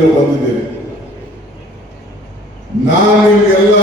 ಕೈಯಲ್ಲಿ ಬಂದಿದ್ದೀನಿ ನಾನು ನಿಮಗೆಲ್ಲ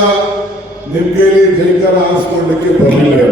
ನಿಮ್ಮ ನಿಮ್ಗೇಲಿ ಜೈಕಾರ ಹಾರಿಸ್ಕೊಂಡಕ್ಕೆ ಬರಲಿಲ್ಲ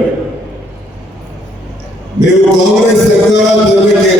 ನೀವು ಕಾಂಗ್ರೆಸ್ ಸರ್ಕಾರ ತರಲಿಕ್ಕೆ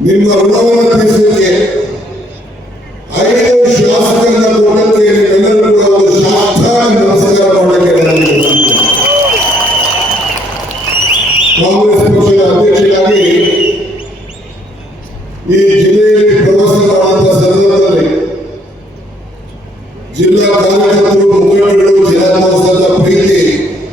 ನಿಮ್ಮ ಋಣವನ್ನು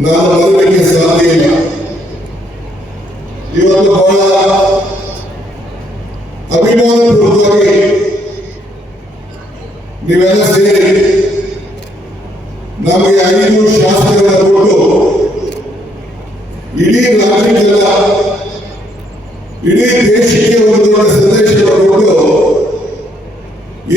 No.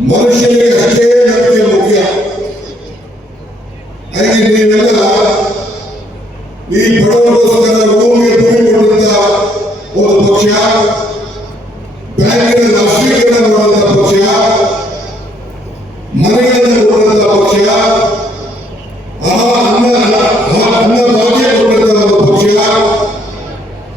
मनुष्य ने रखे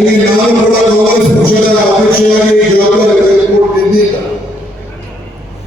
ಐದು ನಾನು ಕೂಡ ಕಾಂಗ್ರೆಸ್ ಪಕ್ಷದ ಅಧ್ಯಕ್ಷರಾಗಿ ಜವಾಬ್ದಾರಿ ತೆಗೆದುಕೊಂಡಿದ್ದೀನ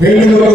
ಹೆಣ್ಣು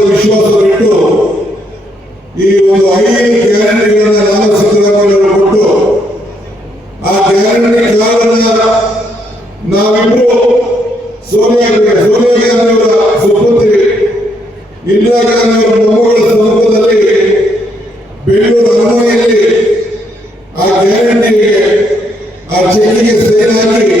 ಚೆನ್ನಿಗೆ ಸೇರಿದಾಗಿ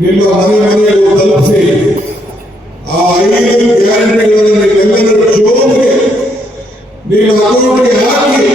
ನಿಮ್ಮ ಮನೆ ಮನೆಯನ್ನು ತಲುಪಿಸಿ ಆ ಐದು ಗ್ಯಾರಂಟಿಗಳನ್ನು ನೀವೆಲ್ಲರೂ ಜೋಡಿಗೆ ನಿಮ್ಮ ಅಕೌಂಟ್ಗೆ ಹಾಕಿ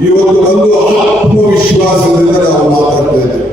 ಇವತ್ತು ಬಂದು ಆತ್ಮವಿಶ್ವಾಸದಿಂದ ನಾವು ಮಾತಾಡ್ತಾ ಇದ್ದೇವೆ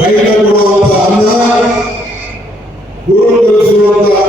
ರೈತ ಕೊಡುವಂತಹ ಅನ್ನ ಗುರು ಕಲಿಸುವಂತಹ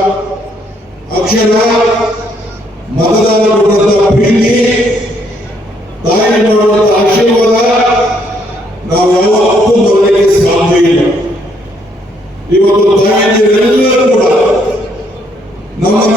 ಅಕ್ಷರ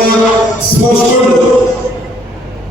ತಮ್ಮ ಸ್ಪಷ್ಟಗಳು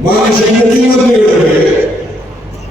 ಮಾನ್ಯ ಶಂಕರಜೀವರಿಗೆ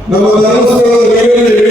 ನಮ್ಮ ಧರ್ಮಸ್ಥಳದ ಮೇಲೆ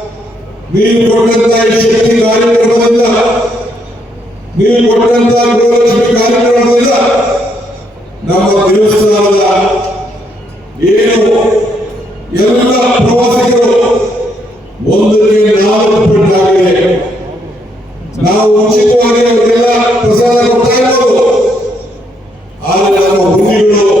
futuro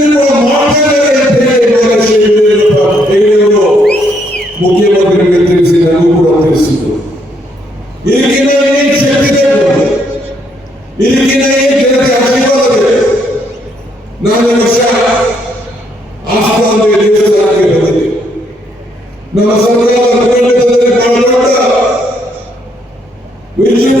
విజయం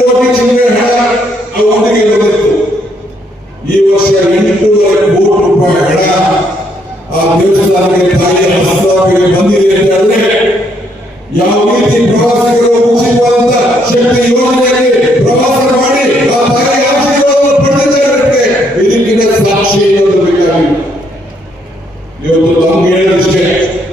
కోటి చిన్న హెడ ఆ ఒంటికి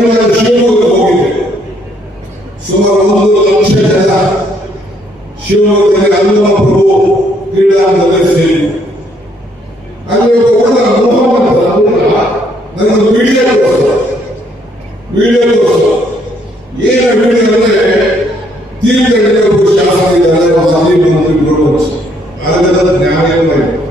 ಅವರಿಂದ ಶಿವಮೊಗ್ಗ ಹೋಗಿದ್ದೆ ಸುಮಾರು ಒಂದು ಲಕ್ಷ ಜನ ಶಿವಮೊಗ್ಗದಲ್ಲಿ ಹನುಮ ಪ್ರಭು ಕ್ರೀಡಾಂಗಣದಲ್ಲಿ ಅಲ್ಲಿ ಒಬ್ಬ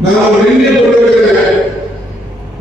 ನಾವು ನಿನ್ನೆ ಕೊಟ್ಟಿದ್ದೇವೆ.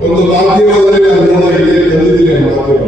ಒಂದು ಮಾಧ್ಯಮದಲ್ಲಿ ನಾನು ನೋಡಿದ್ದೆ ತಂದಿದ್ದೀನಿ ಮಾಧ್ಯಮ.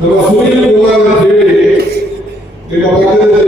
ನಮ್ಮ ಸುನೀಲ್ ಕುಮಾರ್ ಅಂತ ಹೇಳಿ, ನಿಮ್ಮ ಪಕ್ಕದಲ್ಲಿ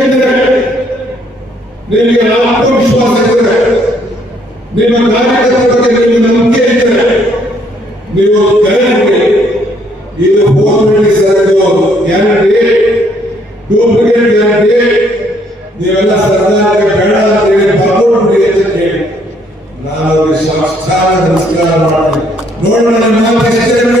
ಅವರಿಗೆ ಸಂಸ್ಥಾನ ನಮಸ್ಕಾರ ಮಾಡಿ. ನೋಡೋಣ ನಾನು ಎಷ್ಟು ಕೇಳ್ತಿರ್ತೀನಿ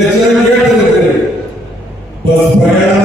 ಎಷ್ಟು ಬಸ್ ಪ್ರಯಾಣ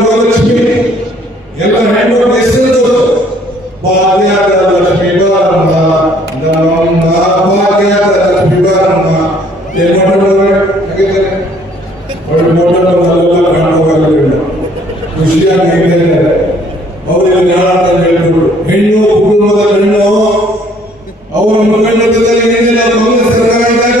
ಶಿವಮೊಗ್ಗದಲ್ಲಿ ಏನಿಲ್ಲ ಕಾಂಗ್ರೆಸ್ ಸರ್ಕಾರ ಇದ್ದಾಗ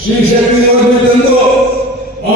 ಶ್ರೀ ಶಕ್ತಿ ಯೋಜನೆ ತಂದು ಆ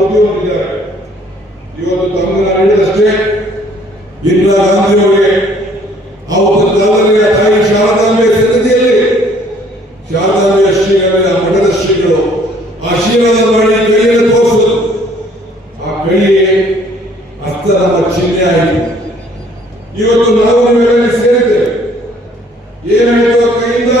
ಕಡೆಯಿಂದ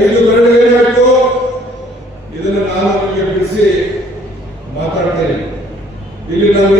ಐದು ಕರಡಿಗಳಾಯ್ತು ಇದನ್ನು ನಾನು ನಿಮಗೆ ಬಿಡಿಸಿ ಮಾತಾಡ್ತೇನೆ. ಇಲ್ಲಿ ನಾವು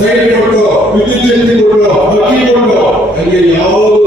ಸೈಡ್ ಕೊಟ್ಟು ವಿದ್ಯುತ್ ಶಕ್ತಿ ಕೊಟ್ಟು ಅಕ್ಕಿ ಕೊಟ್ಟು ಹಂಗೆ ಯಾವ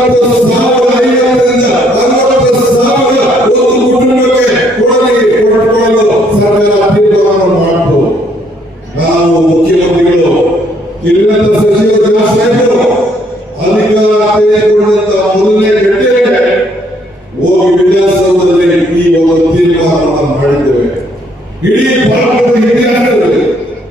ಮಾತು ಸಹ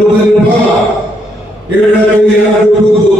ಹೋಗ್ತಾನೆಪ್ಪ ಹೇಳಕ್ಕೆ ಯಾರು ಹೋಗ್ಬೋದು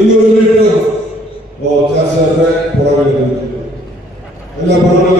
ಇಲ್ಲಿ ಎಲ್ಲ ಬರೋಣ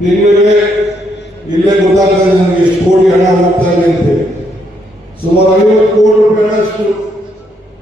ತಿಂಗಳಿಗೆ ಇಲ್ಲೇ ಗೊತ್ತಾಗ್ತಾ ಇದೆ ನನಗೆ ಎಷ್ಟು ಕೋಟಿ ಹಣ ಹೋಗ್ತಾ ಇದೆ ಸುಮಾರು ಐವತ್ತು ಕೋಟಿ ರೂಪಾಯಿನಷ್ಟು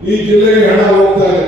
ಈ ಜಿಲ್ಲೆಗೆ ಹಣ ಹೋಗ್ತಾ ಇದೆ.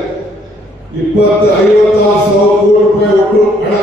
ಇಪ್ಪತ್ತ, ಐವತ್ತಾರು ಸಾವಿರ ಕೋಟಿ ರೂಪಾಯಿ ಒಟ್ಟು ಹಣ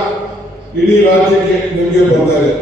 ಇಡೀ ರಾಜ್ಯಕ್ಕೆ ನಿಮಗೆ ಬರ್ತಾ ಇದೆ.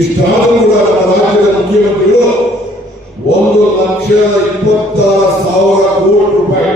ಇಷ್ಟಾದರೂ ಕೂಡ ನಮ್ಮ ರಾಜ್ಯದ ಮುಖ್ಯಮಂತ್ರಿಗಳು ಒಂದು ಲಕ್ಷದ ಇಪ್ಪತ್ತಾರು ಸಾವಿರ ಕೋಟಿ ರೂಪಾಯಿ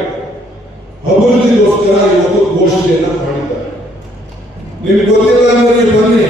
ಅಭಿವೃದ್ಧಿಗೋಸ್ಕರ ಇವತ್ತು ಘೋಷಣೆಯನ್ನು ಮಾಡಿದ್ದಾರೆ. ನಿಮ್ಗೆ ಗೊತ್ತಿಲ್ಲ ಅಂದ್ರೆ ಬನ್ನಿ.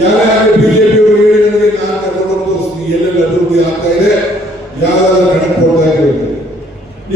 ಯಾವ ಯಾವ ಹೇಳಿದ್ರೆ ನಾನು ಕರ್ಕೊಂಡು ತೋರಿಸ್ತೀನಿ, ಎಲ್ಲೆಲ್ಲಿ ಅಭಿವೃದ್ಧಿ ಆಗ್ತಾ ಇದೆ ಕೊಡ್ತಾ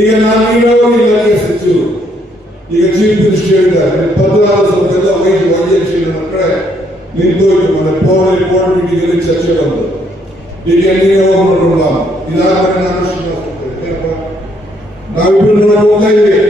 ಈಗ ನಾನು ನೀಡೋರು ಇಲಾಖೆ ಸಚಿವರು. ಈಗ ಚೀಫ್ ಮಿನಿಸ್ಟರ್ ಹೇಳಿದ್ದಾರೆ ಪದ್ಮನಾಭ ಸಂಘದ ವೈಸ್ ವಾಣಿಜ್ಯ ಚರ್ಚೆ ಬಂತು ಈಗ ನೀವೇ ಹೋಗ್ಬಿಟ್ರಲ್ಲ ಇದಾದ್ರೆ ನಾನು ನಾವು ನೋಡಕ್ ಹೋಗ್ತಾ ಇದ್ವಿ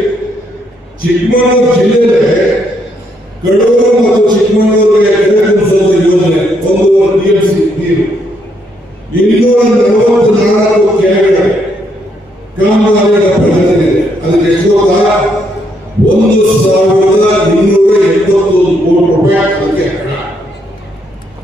ಚಿಕ್ಕಮಗಳೂರು ಜಿಲ್ಲೆಯಲ್ಲಿ, ಕಡೂರು ಮತ್ತು ಚಿಕ್ಕಮಗಳೂರಿಗೆ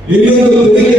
Ele é anda bem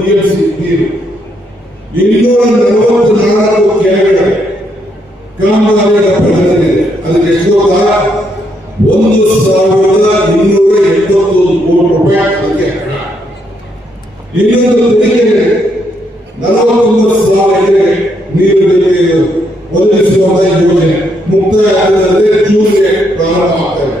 ಆಗ್ತವೆ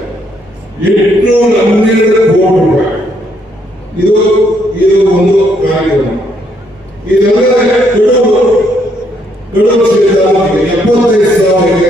ಎಂಟುನೂರ ಹನ್ನೆರಡು ಕೋಟಿ ರೂಪಾಯಿ ಇದು ಇದು ಒಂದು ಕಾರ್ಯಕ್ರಮ. ಇದಲ್ಲದೆ ಕಡುಬು ಕಡುಬು ಕ್ಷೇತ್ರಕ್ಕೆ ಎಪ್ಪತ್ತೈದು ಸಾವಿರ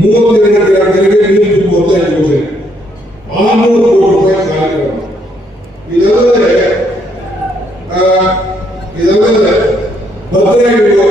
ಮೂವತ್ತೆರಡು ಗ್ರಾಮಗಳಿಗೆ ನೀರು ತುಂಬುವಂತ ಯೋಜನೆ ಆರ್ನೂರು ಕೋಟಿ ರೂಪಾಯಿ ಕಾರ್ಯಕ್ರಮ ಇದಲ್ಲದೆ ಆ, ಇದಲ್ಲದೆ ಭದ್ರಾಗಿರುವ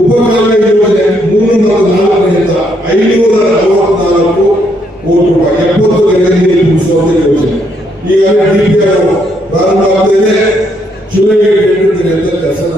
ಉಪಕಾಲ ಯೋಜನೆ ಮುನ್ನೂರ ನಾಲ್ಕರಿಂದ ಐನೂರ ನಲವತ್ನಾಲ್ಕು ಕೋಟಿ ರೂಪಾಯಿ ಎಪ್ಪತ್ತು ಗಂಟೆ ನೀರು ತುಂಬಿಸುವಂತ ಯೋಜನೆ ಈಗಾಗಲೇ ಡಿಪಿಆರ್ ಪ್ರಾರಂಭ ಆಗ್ತಿದೆ ಜುಲೈಗೆ ಎಂಟು ಅಂತ ಕೆಲಸ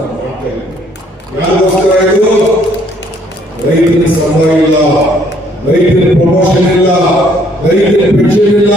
ಇಲ್ಲ ಪ್ರಮೋಷನ್ ಇಲ್ಲ ರೈತರ ಪೆನ್ಷನ್ ಇಲ್ಲ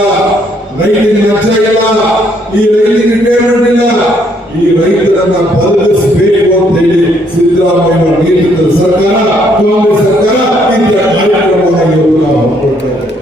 ರೈತರ ನಷ್ಟ ಇಲ್ಲ ಈ ರೈತರ ರಿಟೈರ್ಮೆಂಟ್ ಇಲ್ಲ ಈ ರೈತರನ್ನ ಬದಲಿಸಬೇಕು ಅಂತ ಹೇಳಿ ನೇತೃತ್ವದ ಸರ್ಕಾರ ಕಾಂಗ್ರೆಸ್ ಸರ್ಕಾರ ಇಂಥ ಕಾರ್ಯಕ್ರಮವನ್ನು ಇವತ್ತು ನಾವು ಹಮ್ಮಿಕೊಳ್ತಾ ಇದ್ದೇವೆ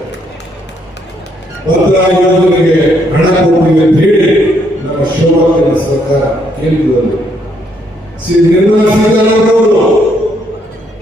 ಭದ್ರಾ ಯೋಜನೆಗೆ ಹಣ ಕೊಡ್ತೀವಿ ಅಂತ ಹೇಳಿ ನಮ್ಮ ಶೋಭಾಕರ ಸರ್ಕಾರ ಕೇಂದ್ರದಲ್ಲಿ ಶ್ರೀ ನಿರ್ಮಲಾ ಸೀತಾರಾಮನ್ ಅವರು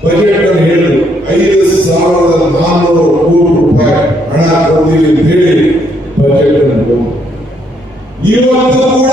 ಬಜೆಟ್ ಅನ್ನು ಹೇಳಿದ್ರು ಐದು ಸಾವಿರದ ನಾನ್ನೂರು ಕೋಟಿ ರೂಪಾಯಿ ಹಣ ಕೊಡ್ತೀವಿ ಅಂತ ಹೇಳಿ ಬಜೆಟ್. ಇವತ್ತು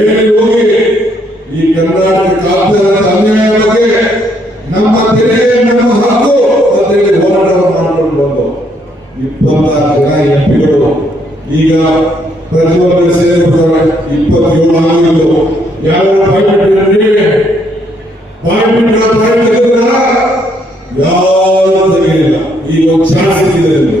ಒಂದು ಚಾನ್ಸ್ ನಿಮಗೆ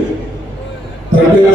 ತಟ್ಟೆಗಳ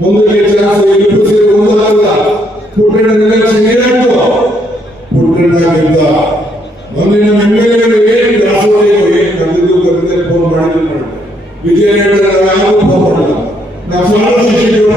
ಮುಂದಕ್ಕೆ ಚಾನ್ಸ್ ಇಬ್ಬರು ಸೇರಿ ಒಂದಾಗಲ್ಲ. ಪುಟ್ಟಣ್ಣ ಎಲೆಕ್ಷನ್ ಏನಾಯ್ತು ಮೊನ್ನೆ ನಮ್ಮ ಎಂ ಎಲ್ ಎಗಳು ಏನ್ ದಾಸೋಹಿ ಏನ್ ಕರೆದಿದ್ದು ಕರೆದೇ ಫೋನ್ ಮಾಡಿದ್ರು ಮಾಡಿದ್ರು ಫೋನ್ ಶಿಕ್ಷಕರು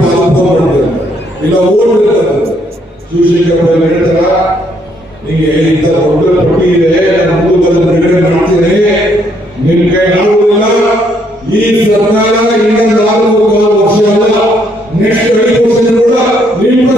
ಫೋನ್ ಫೋನ್ ಇಲ್ಲ ಹೇಳ್ತಾರ ನಿಮಗೆ ಇಂಥ ದೊಡ್ಡ ಪಟ್ಟಿ ಇದೆ ನಾನು ಬಿಡುಗಡೆ ಕೈ ಈ ಸರ್ಕಾರ ಇನ್ನೊಂದು ನಾಲ್ಕು ವರ್ಷ ಅಲ್ಲ. ನೆಕ್ಸ್ಟ್ ಐದು ಸರ್ಕಾರ ನಿಮಗೆ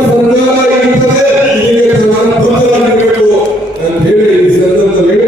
ಅಂತ ಹೇಳಿ ಈ ಸಂದರ್ಭದಲ್ಲಿ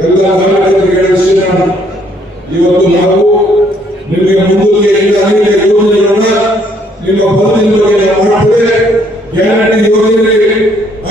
ಎಲ್ಲ ಇವತ್ತು ನಾವು ನಿಮಗೆ ಮುಂದಕ್ಕೆ ಈಗ ಅನೇಕ ಯೋಜನೆಗಳನ್ನ ನಿಮ್ಮ ಬದುಕಿನ ಬಗ್ಗೆ ನಾವು ಮಾಡ್ತೇವೆ ಗ್ಯಾರಂಟಿ ಯೋಜನೆಯಲ್ಲಿ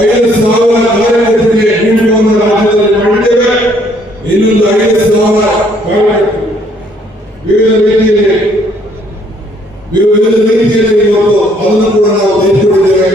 ಐದು ಸಾವಿರ ಕಾರ್ಯಕರ್ತರಿಗೆ ನೀಡುವನ್ನು ರಾಜ್ಯದಲ್ಲಿ ಮಾಡಿದ್ದೇವೆ ಇನ್ನೊಂದು ಐದು ಸಾವಿರ ಕಾರ್ಯಕರ್ತರು ವಿವಿಧ ರೀತಿಯಲ್ಲಿ ವಿವಿಧ ರೀತಿಯಲ್ಲಿ ಇವತ್ತು ಅದನ್ನು ಕೂಡ ನಾವು ತೆಗೆದುಕೊಂಡಿದ್ದೇವೆ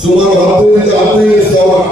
ಸುಮಾರು ಹತ್ತರಿಂದ ಹದಿನೈದು ಸಾವಿರ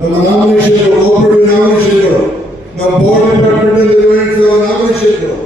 ನಮ್ಮ ನಾಮಿನೇಷನ್ಗಳು ಕೋಪರೇಟಿವ್ ನಾಮಿನೇಷನ್ಗಳು ನಮ್ಮ ಪವರ್ ಡಿಪಾರ್ಟ್ಮೆಂಟ್ ನಾಮಿನೇಷನ್ಗಳು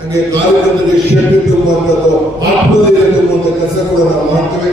ಹಂಗೆ ಕಾರ್ಯಕರ್ತರಿಗೆ ಶಕ್ತಿ ತುಂಬುವಂಥದ್ದು ಆತ್ಮಧೈರ್ಯ ತುಂಬುವಂಥ ಕೆಲಸ ಕೂಡ ನಾವು ಮಾಡ್ತೇವೆ.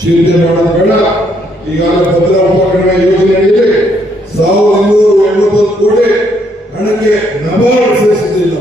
ಚಿಂತೆ ಮಾಡೋದು ಬೇಡ. ಈಗಾಗಲೇ ಭದ್ರಾ ಉಪಕರಣ ಯೋಜನೆಯಲ್ಲಿ ಸಾವಿರದ ಇನ್ನೂರು ಎಂಬತ್ತೊಂದು ಕೋಟಿ ಹಣಕ್ಕೆ ನಬಾರ್ಡ್ ಸೇರಿಸಿದ್ದಿಲ್ಲ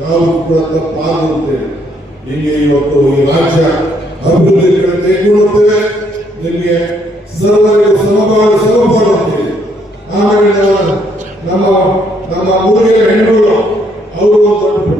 ನಾವು. ಕೂಡ ತಪ್ಪಾಗುತ್ತೇವೆ ಹೀಗೆ ಇವತ್ತು ಈ ರಾಜ್ಯ ಅಭಿವೃದ್ಧಿ ಕಡೆ ತೆಗೆದುಕೊಂಡು ಹೋಗ್ತೇವೆ ನಿಮಗೆ ಸರ್ವರಿಗೂ ಸಮಪಾಲು ಅಂತೇಳಿ ಆಮೇಲೆ ನಮ್ಮ- ನಮ್ಮ ಊರಿನ ಹೆಣ್ಣುಗಳು, ಅವರು ಒಂದು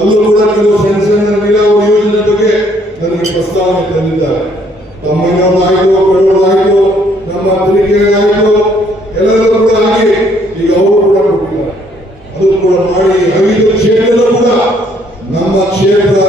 ಅಲ್ಲೂ ಕೂಡ ಕೆಲವು ಸಣ್ಣ ಯೋಜನೆ ಬಗ್ಗೆ ನನಗೆ ಪ್ರಸ್ತಾವನೆ ತಂದಿದ್ದಾರೆ. ತಮ್ಮಯ್ಯವ್ರದ್ದು ಆಯ್ತು ಬಡವರು ಆಯ್ತು, ನಮ್ಮ ತಿರುಗಿ ಆಯ್ತು, ಎಲ್ಲರೂ ಕೂಡ ಆಗಿ ಈಗ ಅವರು ಕೂಡ ಕೊಟ್ಟಿದ್ದಾರೆ. ಅದು ಕೂಡ ಮಾಡಿ ಐದು ಕ್ಷೇತ್ರದಲ್ಲೂ ಕೂಡ ನಮ್ಮ ಕ್ಷೇತ್ರ